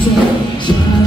就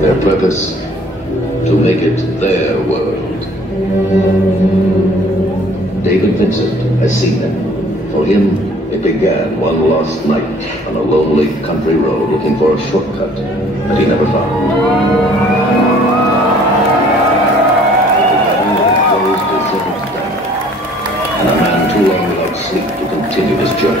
continue his journey.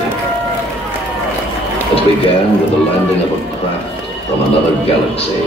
It began with the landing of a craft from another galaxy.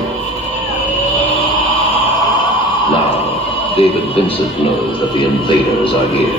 Now, David Vincent knows that the invaders are here.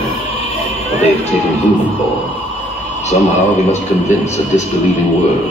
But they've taken human form. Somehow he must convince a disbelieving world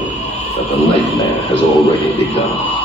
that the nightmare has already begun.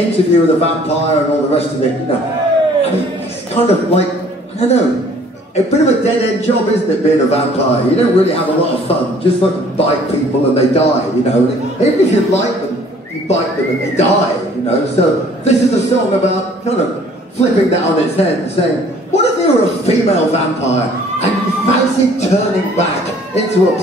Interview with a Vampire and all the rest of it. You know, I mean, it's kind of like I don't know, a bit of a dead end job, isn't it? Being a vampire, you don't really have a lot of fun. Just like bite people and they die. You know, and even if you like them, you bite them and they die. You know, so this is a song about kind of flipping that on its head and saying, what if you were a female vampire and you fancy turning back into a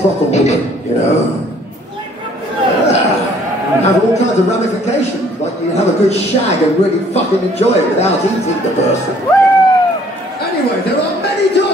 proper woman? You know have all kinds of ramifications. Like you have a good shag and really fucking enjoy it without eating the person. Anyway, there are many doors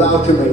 a student